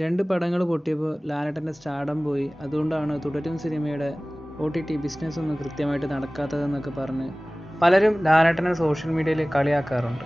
രണ്ട് പടങ്ങൾ പൊട്ടിയപ്പോൾ ലാലേട്ടന്റെ സ്റ്റാർഡം പോയി. അതുകൊണ്ടാണ് തുടരും സിനിമയുടെ ഒ ടി ടി ബിസിനസ് ഒന്നും കൃത്യമായിട്ട് നടക്കാത്തതെന്നൊക്കെ പറഞ്ഞ് പലരും ലാലേട്ടനെ സോഷ്യൽ മീഡിയയിൽ കളിയാക്കാറുണ്ട്.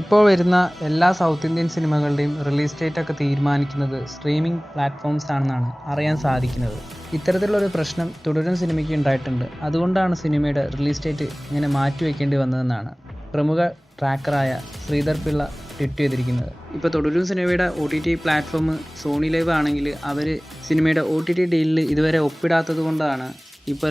ഇപ്പോൾ വരുന്ന എല്ലാ സൗത്ത് ഇന്ത്യൻ സിനിമകളുടെയും റിലീസ് ഡേറ്റ് ഒക്കെ തീരുമാനിക്കുന്നത് സ്ട്രീമിംഗ് പ്ലാറ്റ്ഫോംസ് ആണെന്നാണ് അറിയാൻ സാധിക്കുന്നത്. ഇത്തരത്തിലുള്ളൊരു പ്രശ്നം തുടരും സിനിമയ്ക്ക് ഉണ്ടായിട്ടുണ്ട്. അതുകൊണ്ടാണ് സിനിമയുടെ റിലീസ് ഡേറ്റ് ഇങ്ങനെ മാറ്റിവെക്കേണ്ടി വന്നതെന്നാണ്. പ്രമുഖ ട്രാക്കറായ ശ്രീധർ പിള്ള ട്വീറ്റ് ചെയ്തിരിക്കുന്നത്. ഇപ്പോൾ തൊടുരു സിനിമയുടെ O T T platform Sony LIV ആണെങ്കിൽ അവർ സിനിമയുടെ ഒ ടി ടി ഡീലിൽ ഇതുവരെ ഒപ്പിടാത്തത് കൊണ്ടാണ് ഇപ്പോൾ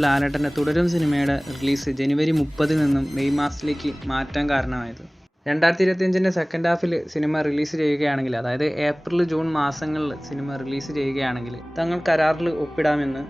ലാലേട്ടന്റെ തുടരും സിനിമയുടെ റിലീസ് ജനുവരി മുപ്പതിൽ നിന്നും മെയ് മാസത്തിലേക്ക് മാറ്റാൻ കാരണമായത്. രണ്ടായിരത്തി ഇരുപത്തിയഞ്ചിന്റെ സെക്കൻഡ് ഹാഫിൽ സിനിമ റിലീസ് ചെയ്യുകയാണെങ്കിൽ അതായത് ഏപ്രിൽ ജൂൺ മാസങ്ങളിൽ സിനിമ റിലീസ് ചെയ്യുകയാണെങ്കിൽ തങ്ങൾ കരാറിൽ ഒപ്പിടാമെന്ന്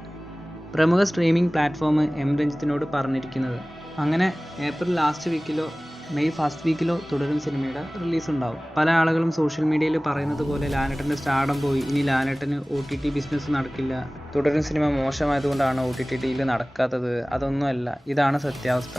പ്രമുഖ സ്ട്രീമിംഗ് പ്ലാറ്റ്ഫോം എം രഞ്ജിത്തിനോട് പറഞ്ഞിരിക്കുന്നത്. അങ്ങനെ ഏപ്രിൽ ലാസ്റ്റ് വീക്കിലോ മെയ് ഫസ്റ്റ് വീക്കിലോ തുടരും സിനിമയുടെ റിലീസ് ഉണ്ടാവും പല ആളുകളും സോഷ്യൽ മീഡിയയിൽ പറയുന്നത് പോലെ ലാലേട്ടന്റെ സ്റ്റാർഡം പോയി. ഇനി ലാലേട്ടന് ഒ ടി ടി ബിസിനസ് നടക്കില്ല. തുടരും സിനിമ മോശമായതുകൊണ്ടാണ് ഒ ടി ടി ടിയിൽ നടക്കാത്തത്. അതൊന്നുമല്ല ഇതാണ് സത്യാവസ്ഥ.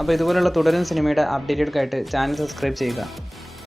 അപ്പോൾ ഇതുപോലുള്ള തുടരും സിനിമയുടെ അപ്ഡേറ്റഡ് ആയിട്ട് ചാനൽ സബ്സ്ക്രൈബ് ചെയ്യുക.